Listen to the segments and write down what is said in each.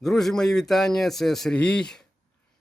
Друзі, мої вітання, це Сергій.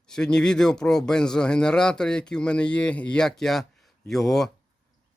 Сьогодні відео про бензогенератор, який в мене є, і як я його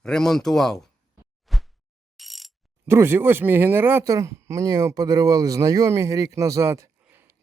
ремонтував. Друзі, ось мій генератор. Мені його подарували знайомі рік назад.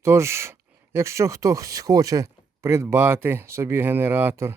Тож, якщо хтось хоче придбати собі генератор,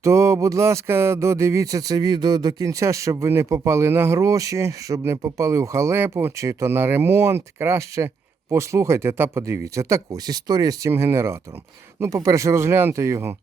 то, будь ласка, додивіться це відео до кінця, щоб ви не попали на гроші, щоб не попали в халепу чи то на ремонт. Краще послухайте та подивіться. Так ось історія з цим генератором. Ну, по-перше, розгляньте його.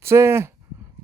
Це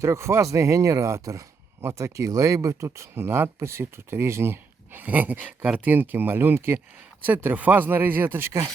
трьохфазний генератор. Отакі лейби тут, надписи, тут різні картинки, малюнки. Це трифазна розеточка.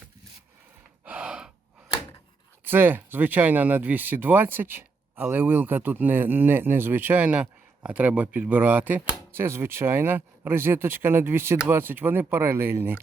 Це звичайна на 220, але вилка тут не, не, не звичайна, а треба підбирати. Це звичайна розеточка на 220, вони паралельні.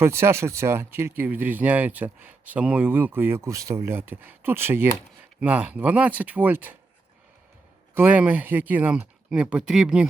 Що ця, що ця, тільки відрізняються самою вилкою, яку вставляти. Тут ще є на 12 вольт клеми, які нам не потрібні.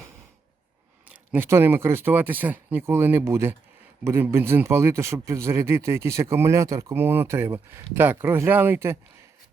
Ніхто ними користуватися ніколи не буде. Будемо бензин палити, щоб підзарядити якийсь акумулятор, кому воно треба. Так, розглянуйте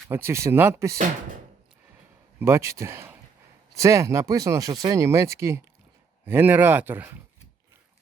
оці всі надписи. Бачите? Це написано, що це німецький генератор.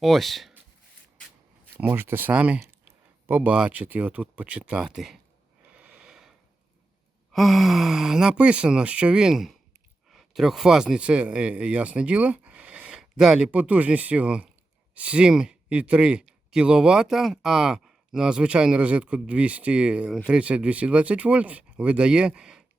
Ось. Можете самі побачити, отут почитати. А, написано, що він трьохфазний, це е, ясне діло. Далі потужність його 7,3 кВт, а на звичайну розетку 230-220 вольт видає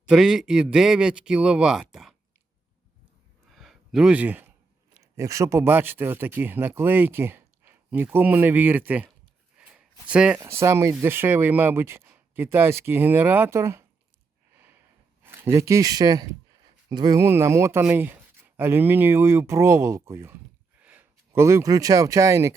3,9 кВт. Друзі, якщо побачите отакі наклейки, нікому не вірте. Це самий дешевий, мабуть, китайський генератор, який ще двигун намотаний алюмінієвою проволокою. Коли включав чайник,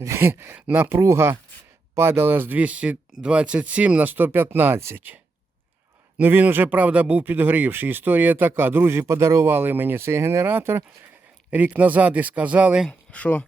напруга падала з 227 на 115. Ну він уже, правда, був підгрівший. Історія така. Друзі подарували мені цей генератор рік назад і сказали, що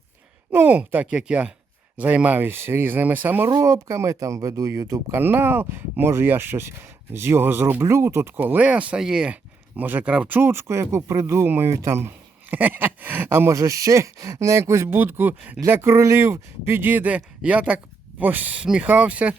ну, так як я займаюся різними саморобками, там веду YouTube канал, може я щось з його зроблю, тут колеса є, може кравчучку яку придумаю там. А може ще на якусь будку для кролів підійде. Я так посміхався,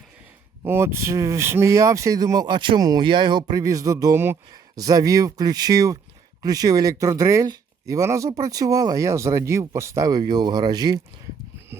от, е, сміявся і думав, а чому? Я його привіз додому, завів, включив, включив електродрель, і вона запрацювала. Я зрадів, поставив його в гаражі.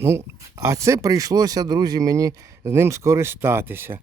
Ну, а це прийшлося, друзі, мені з ним скористатися.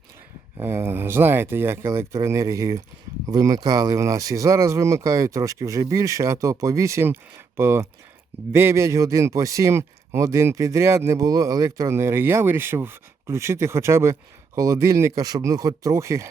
Е, Знаєте, як електроенергію вимикали в нас і зараз вимикають трошки вже більше, а то по 8, по 9 годин, по 7 годин підряд не було електроенергії. Я вирішив включити хоча б холодильника, щоб ну, хоч трохи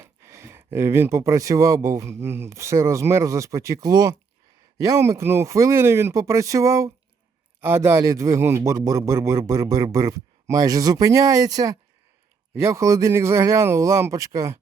е, він попрацював, бо все розмерзлось, потекло. Я вмикнув, хвилину він попрацював, а далі двигун бур-бур-бур-бур-бур-бур-бур майже зупиняється. Я в холодильник заглянув, лампочка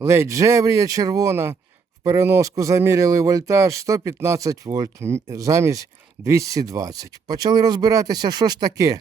ледь жевріє червона. В переноску заміряли вольтаж 115 вольт замість 220. Почали розбиратися, що ж таке.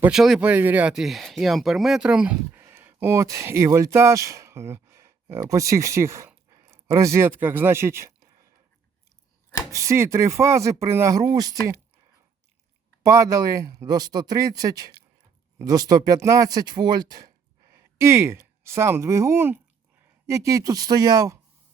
Почали перевіряти і амперметром, от, і вольтаж е, по цих всіх розетках. Значить, всі три фази при нагрузці падали до 130, до 115 вольт. І сам двигун, який тут стояв,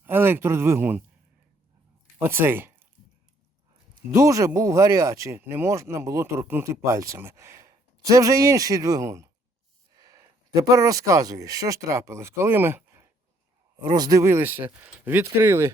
електродвигун, оцей, дуже був гарячий, не можна було торкнути пальцями. Це вже інший двигун. Тепер розказую, що ж трапилось, коли ми роздивилися, відкрили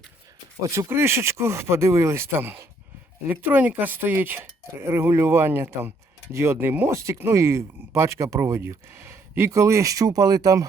оцю кришечку, подивились там. Електроніка стоїть, регулювання, там діодний мостик, ну і пачка проводів. І коли щупали там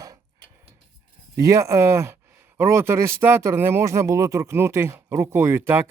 я, е, ротор і статор, не можна було торкнути рукою. Так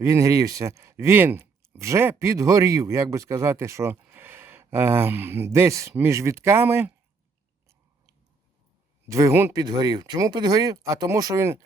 він грівся. Він вже підгорів, як би сказати, що е, десь між вітками двигун підгорів. Чому підгорів? А тому, що він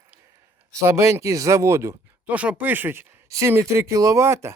слабенький з заводу. То, що пишуть 7,3 кВт,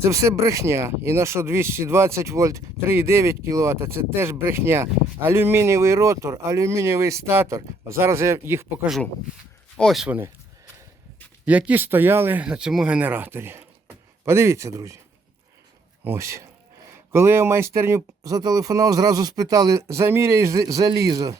Це все брехня. І на що 220 вольт, 3,9 кВт, це теж брехня. Алюмінієвий ротор, алюмінієвий статор. Зараз я їх покажу. Ось вони. Які стояли на цьому генераторі. Подивіться, друзі. Ось. Коли я в майстерню зателефонував, зразу спитали, заміряй залізо.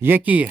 Які?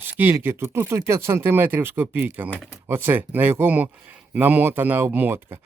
Скільки тут? Ну тут 5 см з копійками. Оце, на якому намотана обмотка.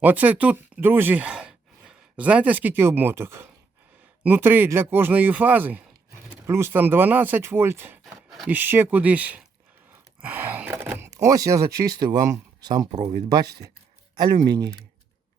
Оце тут, друзі, знаєте скільки обмоток? Ну, три для кожної фази, плюс там 12 вольт і ще кудись. Ось я зачистив вам сам провід. Бачите? Алюміній.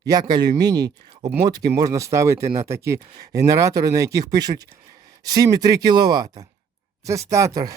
Як алюміній, обмотки можна ставити на такі генератори, на яких пишуть 7,3 кВт. Це статор.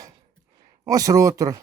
Ось ротор.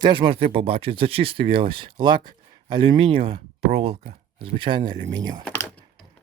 Теж можете побачити. Зачистив я ось лак, алюмінієва проволока. Звичайно, алюмінієва.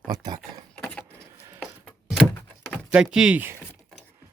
Отак. Такий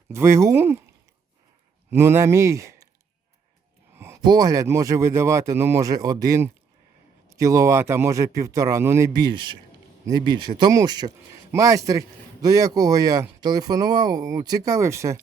двигун, ну, на мій погляд, може видавати, ну, може, один кіловат, може півтора, ну не більше. Не більше. Тому що майстер, до якого я телефонував, цікавився,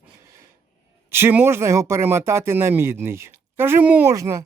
чи можна його перемотати на мідний. Каже, можна.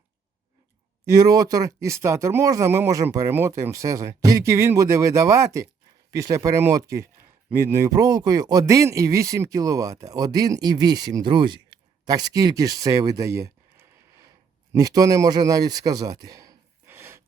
І ротор, і статор можна, ми можемо перемотаємо все. Тільки він буде видавати після перемотки мідною проволокою 1,8 кВт. 1,8, друзі. Так скільки ж це видає? Ніхто не може навіть сказати.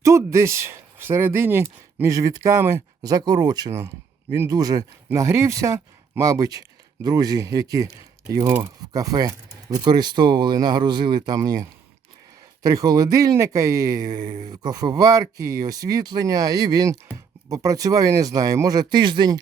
Тут десь всередині між вітками закорочено. Він дуже нагрівся. Мабуть, друзі, які його в кафе використовували, нагрузили там і три холодильника, і кофеварки, і освітлення. І він попрацював, я не знаю, може тиждень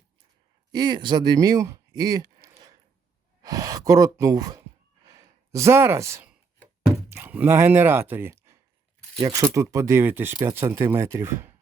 і задимів, і коротнув. Зараз на генераторі якщо тут подивитись 5 см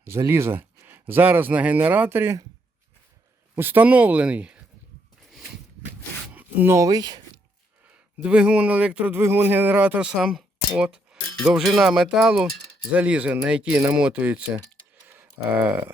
заліза. Зараз на генераторі установлений новий двигун, електродвигун, генератор сам. От. Довжина металу заліза, на який намотується е,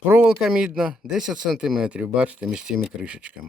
проволока мідна, 10 см, бачите, між цими кришечками.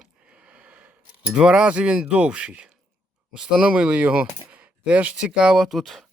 В два рази він довший. Установили його. Теж цікаво тут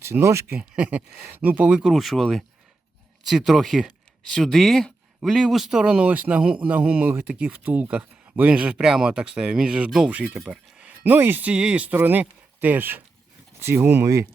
ці ножки, ну, повикручували ці трохи сюди, в ліву сторону, ось на, гу, на гумових таких втулках, бо він же ж прямо так стояв, він же ж довший тепер. Ну і з цієї сторони теж ці гумові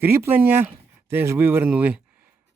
кріплення теж вивернули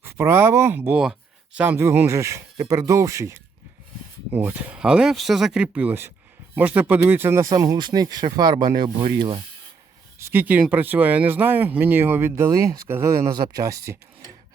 вправо, бо сам двигун же ж тепер довший. От. Але все закріпилось. Можете подивитися на сам глушник, ще фарба не обгоріла. Скільки він працює, я не знаю. Мені його віддали, сказали на запчасті,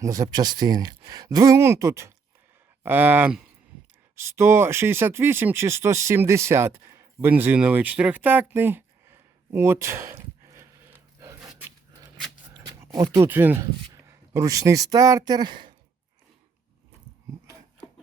на запчастини. Двигун тут е, 168 чи 170 бензиновий чотирьохтактний. От. Отут він ручний стартер.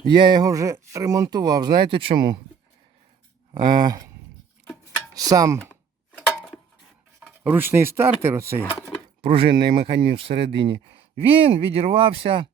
Я його вже ремонтував. Знаєте чому? Е, сам ручний стартер, оцей пружинний механізм всередині, він відірвався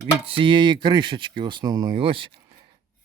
від цієї кришечки основної. Ось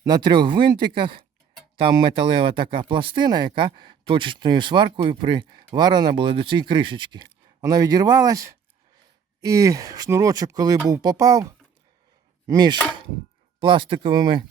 на трьох гвинтиках. Там металева така пластина, яка точечною сваркою приварена була до цієї кришечки. Вона відірвалась, і шнурочок, коли був попав між пластиковими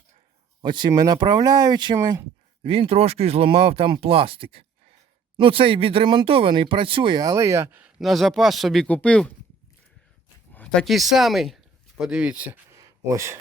оціми направляючими, він трошки зламав там пластик. Ну, цей відремонтований, працює, але я на запас собі купив такий самий. Подивіться, ось.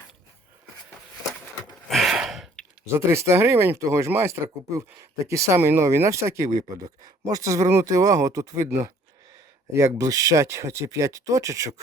За 300 гривень того ж майстра купив такий самий новий на всякий випадок. Можете звернути увагу, тут видно, як блищать оці 5 точечок.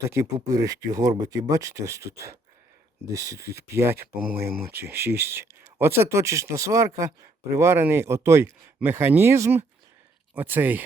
Такі пупиришки, горбики, бачите, ось тут десь 5, по-моєму, чи 6. Оце точечна сварка, приварений отой механізм, оцей,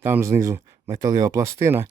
там знизу металева пластина,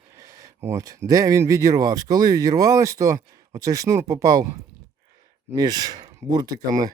от, де він відірвався. Коли відірвалось, то оцей шнур попав між буртиками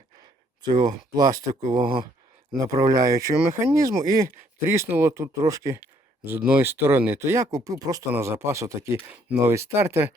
цього пластикового направляючого механізму і тріснуло тут трошки з одної сторони. То я купив просто на запас отакий новий стартер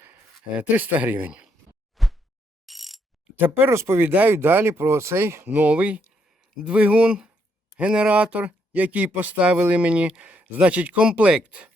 е, 300 гривень. Тепер розповідаю далі про цей новий двигун, генератор, який поставили мені. Значить, комплект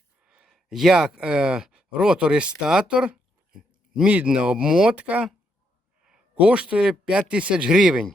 як е, ротор і мідна обмотка, коштує 5 тисяч гривень.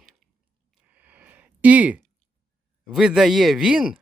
І видає він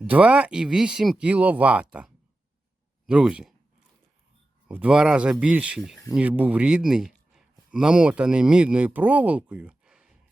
2,8 кВт. Друзі, в два рази більший, ніж був рідний, намотаний мідною проволокою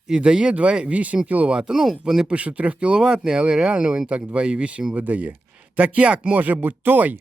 і дає 2,8 кВт. Ну, вони пишуть 3 кВт, але реально він так 2,8 видає. Так як може бути той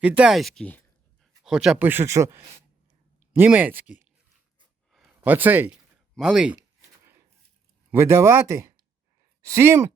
китайський, хоча пишуть, що німецький, оцей малий, видавати 7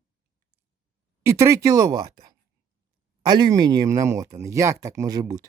і 3 кВт. Алюмінієм намотаний. Як так може бути?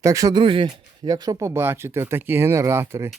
Так що, друзі, якщо побачите отакі генератори,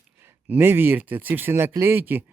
не вірте, ці всі наклейки,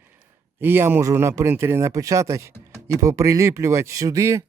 і я можу на принтері напечатати і поприліплювати сюди.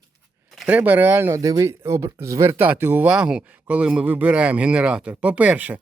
Треба реально диви, об, звертати увагу, коли ми вибираємо генератор. По-перше,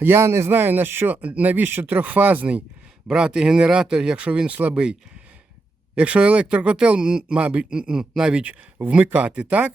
я не знаю, на що, навіщо трьохфазний брати генератор, якщо він слабий. Якщо електрокотел, мабуть, навіть вмикати, так?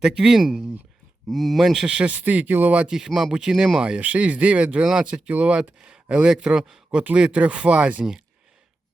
Так він менше 6 кВт їх, мабуть, і немає. 6, 9, 12 кВт електрокотли трьохфазні.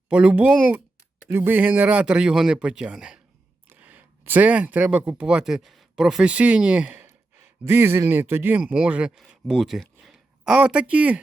По-любому, будь-який генератор його не потягне. Це треба купувати професійні, дизельні, тоді може бути. А отакі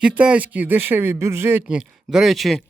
китайські, дешеві, бюджетні. До речі,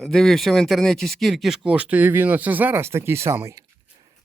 дивився в інтернеті, скільки ж коштує він. Оце зараз такий самий.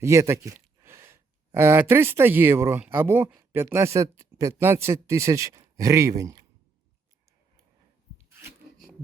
Є такі. Е, 300 євро або 15 15 тисяч гривень.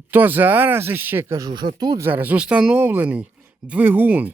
То зараз ще кажу, що тут зараз установлений двигун.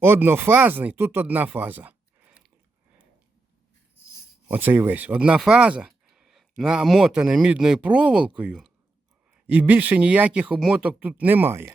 Однофазний, тут одна фаза. Оцей весь. Одна фаза намотана мідною проволокою, і більше ніяких обмоток тут немає.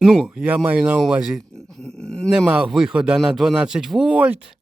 Ну, я маю на увазі, нема виходу на 12 вольт,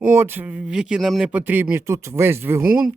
от, які нам не потрібні. Тут весь двигун,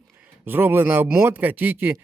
зроблена обмотка, тільки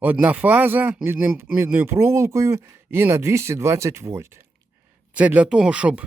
одна фаза мідним, мідною проволокою і на 220 вольт. Це для того, щоб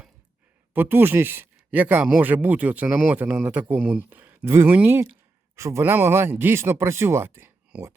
потужність, яка може бути оце намотана на такому двигуні, щоб вона могла дійсно працювати. От.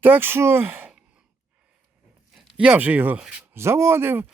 Так що я вже його заводив,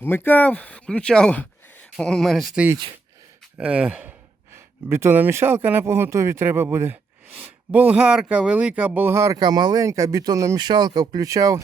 вмикав, включав. У мене стоїть е, бетономішалка на поготові треба буде. Болгарка, велика болгарка, маленька, бетономішалка включав.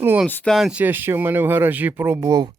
Ну, вон станція ще в мене в гаражі пробував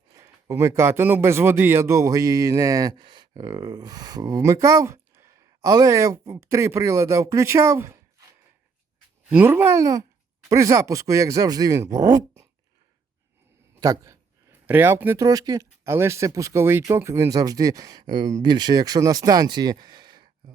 вмикати. Ну, без води я довго її не е, вмикав. Але я три прилади включав. Нормально. При запуску, як завжди, він. Так, рявкне трошки, але ж це пусковий ток, він завжди е, більше. Якщо на станції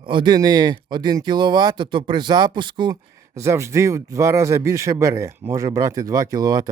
1,1 кВт, то при запуску завжди в два рази більше бере. Може брати 2 кВт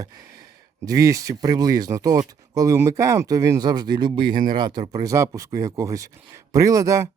200 приблизно. То от коли вмикаємо, то він завжди, будь-який генератор при запуску якогось прилада,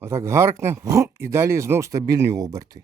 отак гаркне, і далі знов стабільні оберти.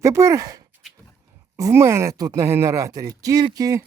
Тепер в мене тут на генераторі тільки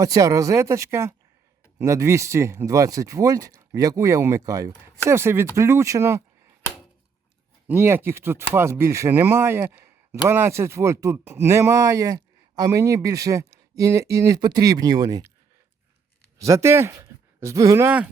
оця розеточка на 220 вольт, в яку я вмикаю. Це все відключено. Ніяких тут фаз більше немає. 12 вольт тут немає, а мені більше і не, і не потрібні вони. Зате з двигуна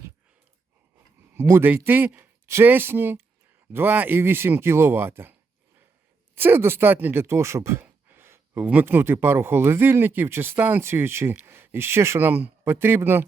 буде йти чесні 2,8 кВт. Це достатньо для того, щоб вмикнути пару холодильників чи станцію, чи і ще що нам потрібно,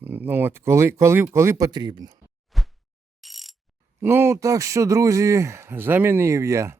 ну, от, коли, коли, коли потрібно. Ну, так що, друзі, замінив я,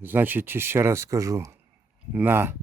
значить, ще раз скажу, на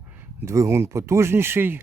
двигун потужніший.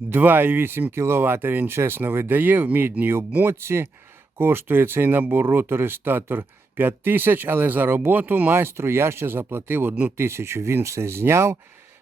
2,8 кВт він чесно видає в мідній обмотці. Коштує цей набор ротор і статор 5 тисяч, але за роботу майстру я ще заплатив одну тисячу. Він все зняв,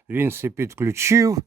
він все підключив,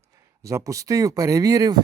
запустив, перевірив.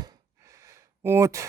От.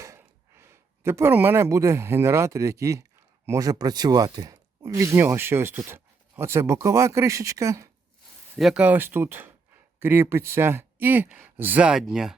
Тепер у мене буде генератор, який може працювати. Від нього ще ось тут. Оце бокова кришечка, яка ось тут кріпиться. І задня.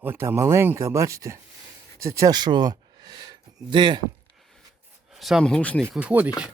Ота маленька, бачите? Це ця, що де сам глушник виходить,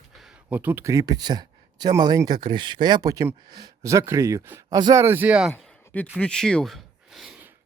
отут кріпиться ця маленька кришечка. Я потім закрию. А зараз я підключив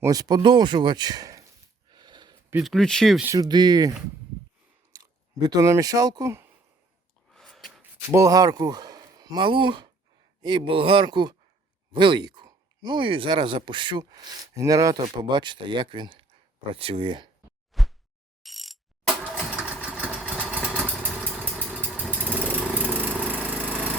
ось подовжувач, підключив сюди бетономішалку, болгарку малу і болгарку велику. Ну і зараз запущу генератор, побачите, як він працює.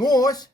Ну ось.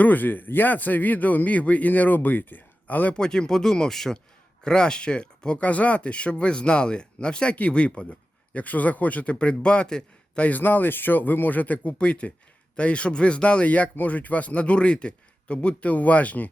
Друзі, я це відео міг би і не робити, але потім подумав, що краще показати, щоб ви знали на всякий випадок, якщо захочете придбати, та й знали, що ви можете купити, та й щоб ви знали, як можуть вас надурити, то будьте уважні.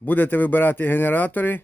Будете вибирати генератори,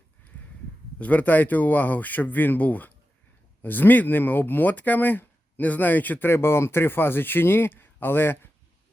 звертайте увагу, щоб він був з мідними обмотками. Не знаю, чи треба вам три фази чи ні, але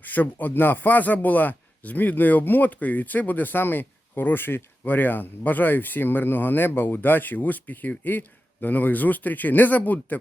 щоб одна фаза була з мідною обмоткою, і це буде самий хороший варіант. Бажаю всім мирного неба, удачі, успіхів і до нових зустрічей. Не забудьте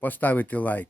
поставити лайк.